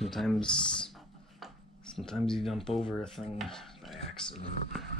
Sometimes, sometimes you dump over a thing by accident.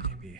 Maybe.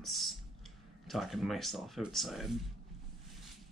was talking to myself outside.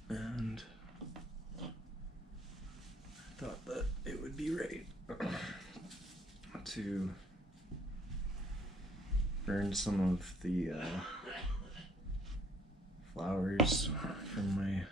And I thought that it would be right to burn some of the uh, flowers from my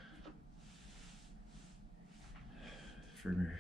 for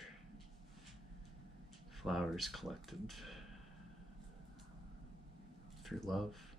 flowers collected through love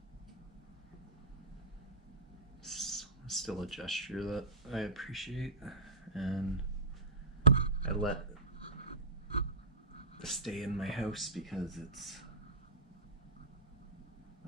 s- still a gesture that I appreciate, and I let stay in my house because it's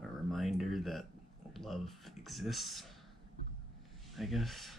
a reminder that love exists. I guess.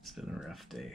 It's been a rough day.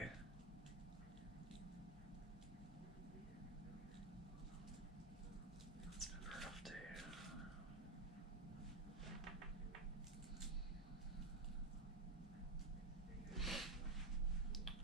It's been a rough day.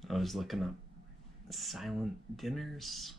I was looking up silent dinners,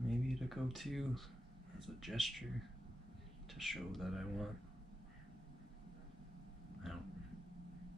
maybe to go to as a gesture to show that I want. I don't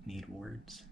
need words.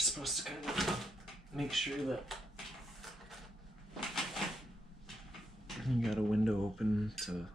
Supposed to kind of make sure that you got a window open to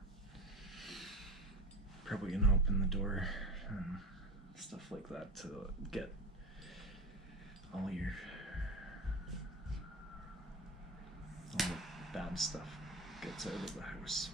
probably gonna open the door and stuff like that to get all your all the bad stuff gets out of the house.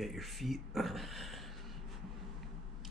get your feet.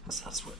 so that's what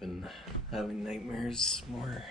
Been having nightmares more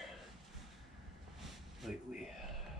lately.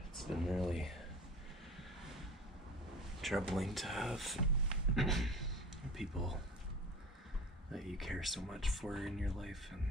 It's been really troubling to have people that you care so much for in your life and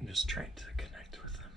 I'm just trying to connect with them.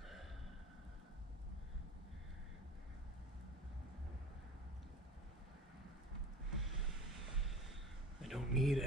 I don't need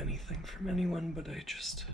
from anyone, but I just.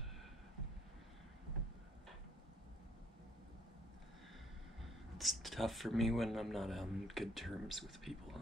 It's tough for me when I'm not on good terms with people.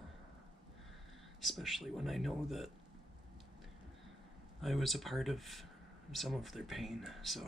Especially when I know that I was a part of some of their pain, so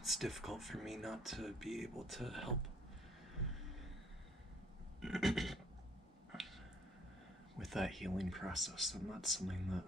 it's difficult for me not to be able to help. with that healing process, and that's something that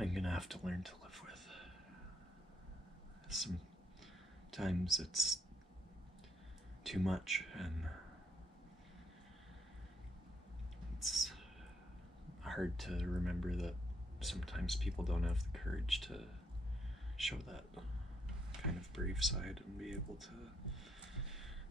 I'm mm-hmm. gonna have to learn to live with. Sometimes it's too much, and it's hard to remember that sometimes people don't have the courage to show that kind of brave side and be able to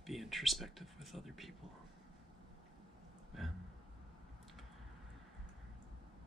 be introspective with other people. And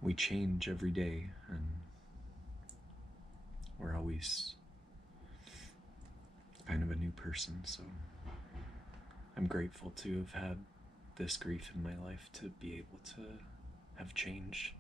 we change every day, and we're always kind of a new person. So I'm grateful to have had this grief in my life to be able to have changed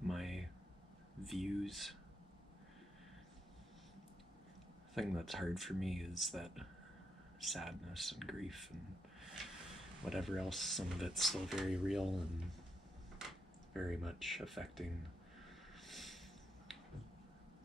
my views. The thing that's hard for me is that sadness and grief and whatever else, some of it's still very real and very much affecting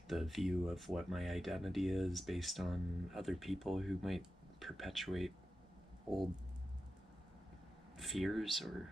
the view of what my identity is based on other people who might perpetuate old fears or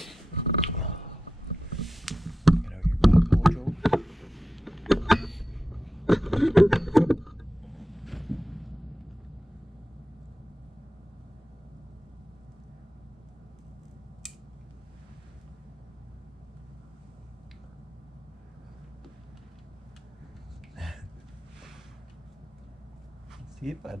Sipad.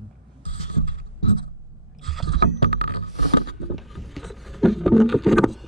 Thank you.